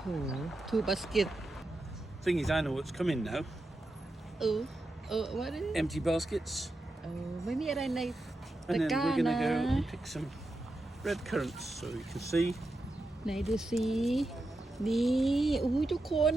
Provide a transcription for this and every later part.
โห two basket Thing is, I know what's coming now. เออ เออ what is it? Empty baskets. เออ ไม่มีอะไรในตะ And then กร้า we're going นะ to go and pick some red currants so you can see. ไหนดูสินี่อุ้ยทุกคน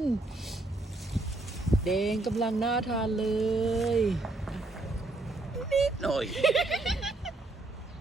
แดงกำลังน่าทานเลย No.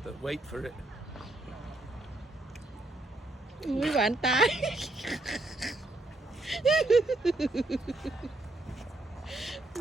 but wait for it. อุ้ยหวานตาย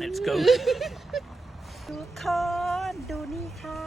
Let's go. ทุกคนดูนี่ค่ะ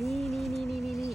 นี่นี่นี่นี่นี่นี่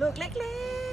ลูกเล็ก I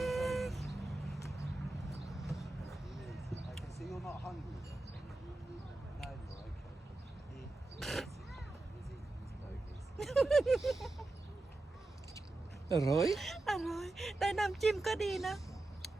อร่อย อร่อยแต่น้ำจิ้มก็ดีนะ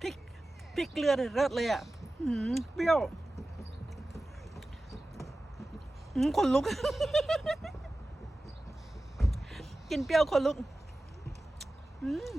พริกพริกเกลือเนี่ยเลิศเลยอะหืมเปรี้ยวหืมคนลุก กินเปรี้ยวคนลุกอืม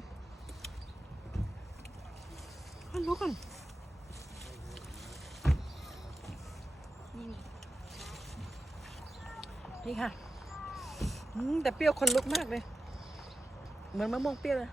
คนลุกอะนี่นี่ค่ะอืมแต่เปรี้ยวคนลุกมากเลย เหมือนมะม่วงเปรี้ยวเลย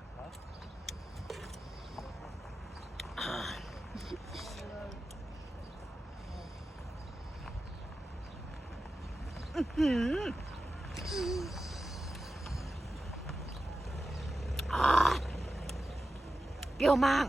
เปรี้ยวมาก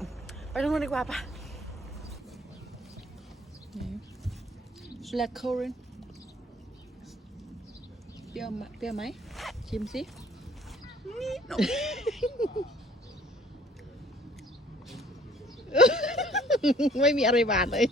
ไปตรงนู้นดีกว่าปะ black currant เปรี้ยวไหมเปรี้ยวไหมชิมสิ No. ไม่มีอะไรหวานเลย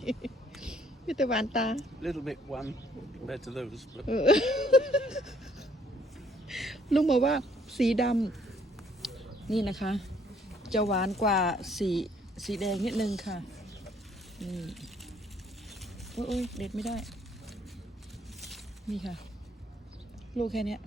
มีแต่หวานตา little bit one compared to those, but ลุงบอกว่าสีดำนี่นะคะ จะหวานกว่าสีสีแดงนิดนึงค่ะนี่โอ้ยโอ้ยเด็ดไม่ได้ นี่ค่ะ ลูกแค่เนี้ย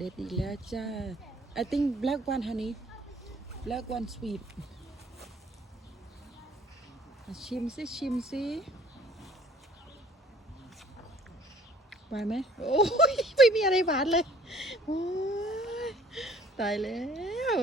เด็ดอีกแล้วจ้า I think black one honey black one sweet ชิมสิชิมสิหวานไหมโอ้ยไม่มีอะไรหวานเลยโอ้ยตายแล้ว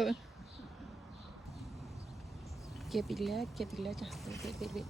เก็บอีกแล้วเก็บอีกแล้วจ้ะเบ็ดเบ็ดเบ็ด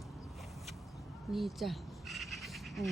นี่จ้ะโอ้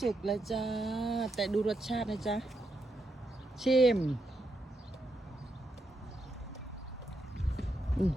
สุกแล้วจ้า แต่ดูรสชาตินะจ๊ะ ชิมอืม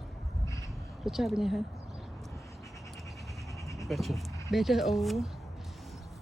รสชาติเป็นไงคะ better. เบเตอร์โอ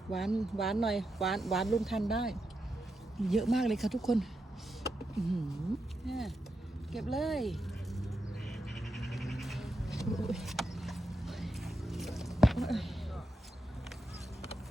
หวานหวานหน่อย หวานหวานลุงทันได้ เยอะมากเลยค่ะทุกคนอือหืออะเก็บเลย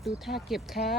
ดูท่าเก็บค่ะ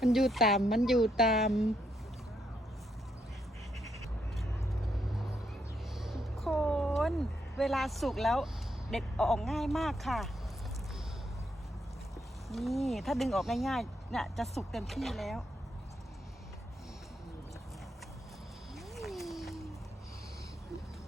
มันอยู่ตามมันอยู่ตาม ทุกคน เวลา สุกแล้วเด็ดออกง่ายมากค่ะ นี่ถ้าดึงออกง่ายๆเนี่ยจะสุกเต็มที่แล้ว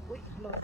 อุ๊ยหล่น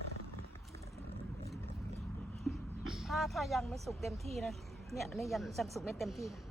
ถ้าถ้ายังไม่สุกเต็มที่นะ เนี่ยนี่ยังยังสุกไม่เต็มที่นะ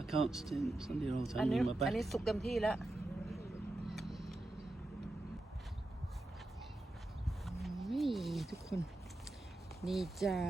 I can't stand, stand here all the อัน time นี้ on my อัน back. นี้สุกเต็มที่แล้วนี่ ทุกคน นี่จ้า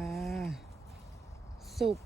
สุก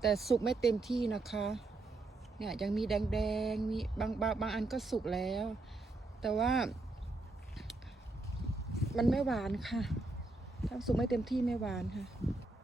แต่สุกไม่เต็มที่นะคะ เนี่ยยังมีแดงๆมีบางบางบางอันก็สุกแล้ว แต่ว่า มันไม่หวานค่ะถ้าสุกไม่เต็มที่ไม่หวานค่ะ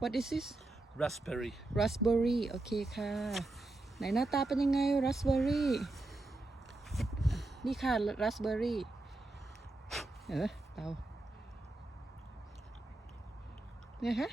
What is this Raspberry. raspberry โอเคค่ะ ไหนหน้าตาเป็นยังไง raspberry นี่ค่ะ raspberry เออเตา ไงคะ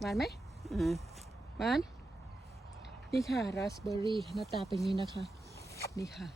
หวานไหม Mm. หวาน นี่ค่ะ raspberry หน้าตาเป็นอย่างนี้นะคะ นี่ค่ะ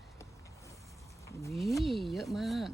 นี่เยอะมาก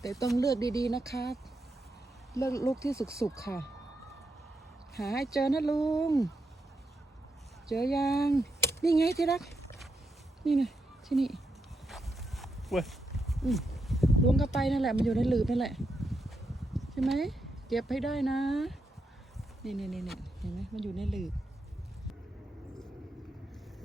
แต่ต้องเลือกดีๆนะคะเลือกลูกที่สุกๆค่ะ หาให้เจอนะลุง เจอยัง นี่ไงที่รัก นี่นะที่นี่ Where? ล้วงเข้าไปนั่นแหละ มันอยู่ในหลืบนั่นแหละ ใช่ไหมเก็บให้ได้นะ นี่นี่นี่นี่เห็นไหมมันอยู่ในหลืบ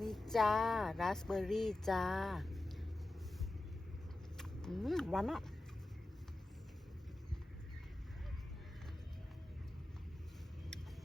นี่จ้าราสเบอร์รี่จ้าอืมหวานอะ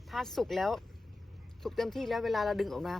ถ้าสุกแล้ว สุกเต็มที่แล้วเวลาเราดึงออกมา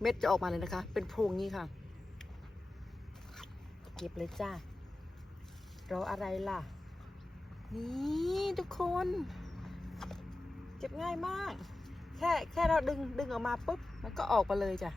เม็ดจะออกมาเลยนะคะ เป็นโพรงนี้ค่ะ เก็บเลยจ้ารออะไรล่ะ นี่ทุกคน เก็บง่ายมาก แค่แค่เราดึงดึงออกมาปุ๊บ มันก็ออกมาเลยจ้ะ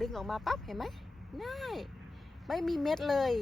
ดึงออกมาปั๊บเห็นไหมง่าย ไม่มีเม็ดเลย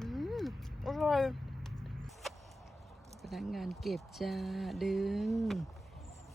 อืมอร่อยพนักงานเก็บจ้า ดึง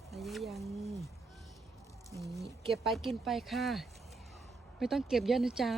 อะไรยังนี่เก็บไปกินไปค่ะ ไม่ต้องเก็บเยอะนะจ๊ะ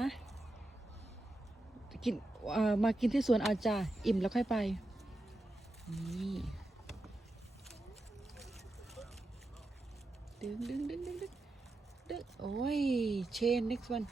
กินมากินที่สวนเอาจ้าอิ่มแล้วค่อยไป นี่ดึงดึงดึงดึงดึงดึงโอ้ยเชน next one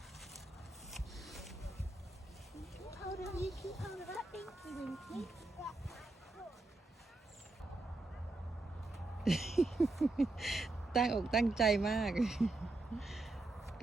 ตั้งอกตั้งใจมาก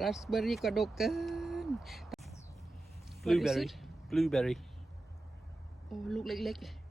ราสเบอร์รี่กระดกเกิน Blueberry. Blueberry. โอ้ลูกเล็กๆ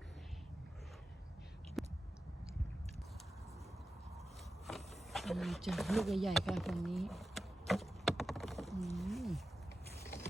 จะลูกใหญ่ๆค่ะตรงนี้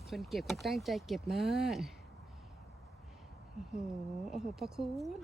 คนเก็บก็ตั้งใจเก็บมาก โอ้โห โอ้โหพระคุณ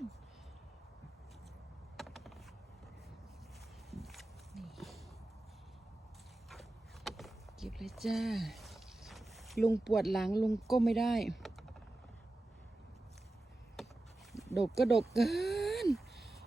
เก็บเลยจ้า ลุงปวดหลังลุงก้มไม่ได้ ดกก็ดกเกิน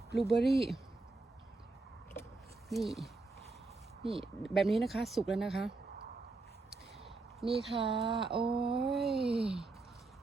บลูเบอรี่ นี่ นี่แบบนี้นะคะ สุกแล้วนะคะ นี่ค่ะ โอ้ย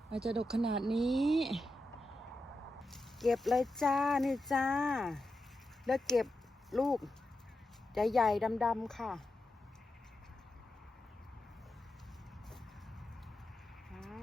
อาจจะดกขนาดนี้ เก็บเลยจ้า นี่จ้า แล้วเก็บลูกใหญ่ๆดำๆค่ะ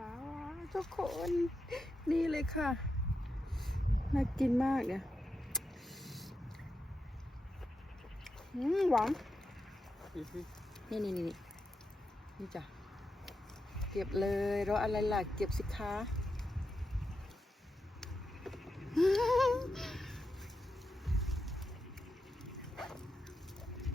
ว้าวทุกคน นี่เลยค่ะ น่ากินมากเนี่ยอืมหวานนี่นี่นี่นี่นี่จ้ะ เก็บเลยรออะไรล่ะ เก็บสิคะ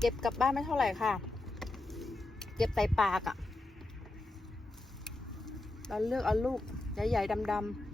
เก็บกลับบ้านไม่เท่าไหร่ค่ะ เก็บใส่ปากอะ่ะ เราเลือกเอาลูกใหญ่ๆดำๆ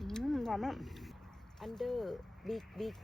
อืม หวานมาก under big big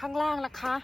ข้างล่างล่ะคะ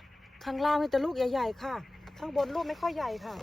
ข้างล่างมีแต่ลูกใหญ่ๆค่ะ ข้างบนลูกไม่ค่อยใหญ่ค่ะ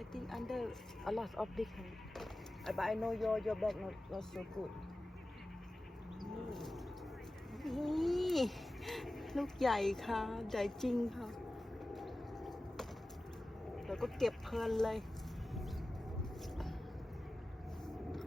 I think under a lot of big one. Uh, but I know your your bag not not so good นี่ลูกใหญ่ค่ะ ใหญ่จริงค่ะ แล้วก็เก็บเพลินเลย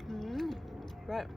อืม right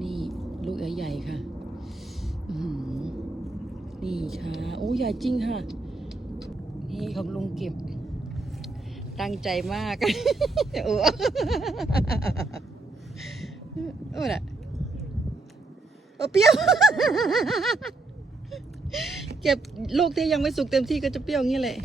นี่ลูกใหญ่ๆค่ะ อือหือนี่ค่ะ โอ้ใหญ่จริงค่ะ นี่ของลุงเก็บ ตั้งใจมาก โอ้โอ้น่ะโอ้เปรี้ยว เก็บลูกที่ยังไม่สุกเต็มที่ก็จะเปรี้ยวอย่างนี้แหละ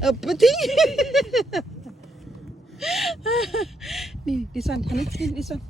เออไปทิ้งนี่ this one honey this one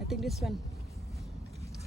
I think this one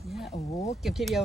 เนี่ยโอ้เก็บทีเดียว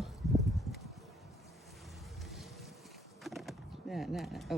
น่ะน่ะน่ะโอ้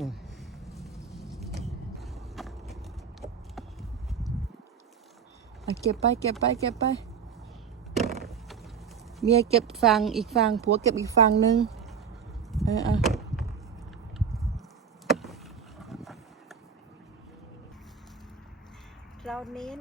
อะเก็บไปเก็บไปเก็บไป เมียเก็บฝั่งอีกฝั่งผัวเก็บอีกฝั่งหนึ่ง เลอเราเน้น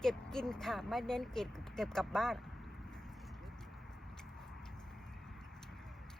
เก็บกินค่ะ ไม่เน้นเก็บเก็บกลับบ้าน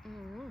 อืม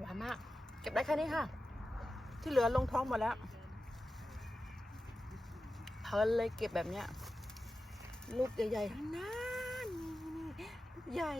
หวานมาก เก็บได้แค่นี้ค่ะ ที่เหลือลงท้องหมดแล้ว ลินเลยเก็บแบบเนี้ยลูกใหญ่ๆทั้งนั้นนี่ลูกใหญ่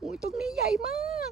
อุ้ยตรงนี้ใหญ่มาก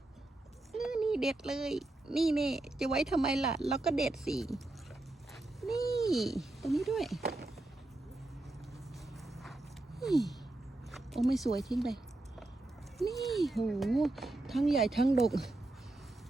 นี่นี่เด็ดเลย นี่เน่จะไว้ทำไมล่ะ เราก็เด็ดสินี่ ตรงนี้ด้วยโอ้ไม่สวยทิ้งไปนี่โหทั้งใหญ่ทั้งดก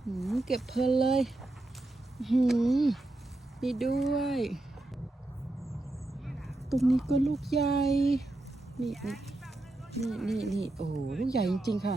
หืเก็บเพลินเลยหืม นี่ด้วย ตรงนี้ก็ลูกใหญ่ นี่นี่นี่นี่นี่โอ้ลูกใหญ่จริงๆค่ะ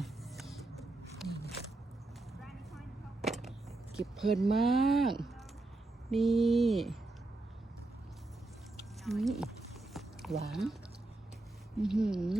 เก็บเพลินมาก นี่อืมหวาน อือหือ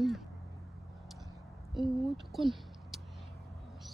โอ้ทุกคน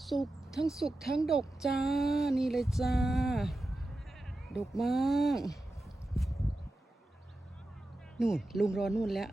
สุกทั้งสุกทั้งดกจ้า นี่เลยจ้า ดกมาก นู่น ลุงรอนู่นแล้ว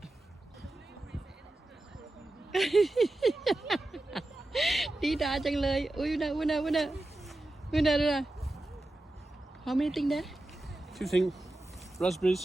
ดีดาจังเลย อุ้ยนะอุ้ยนะอุ้ยนะอุ้ยนะอุ้ยนะ How many thing there Two things. Raspberries.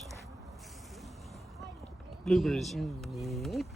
Blueberries. โอ้โห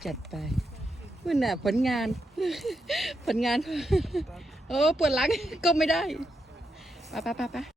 จัดไปอุ้ยน่ะผลงาน ผลงาน โอ้ปวดหลังก็ไม่ได้ไปไปไปไป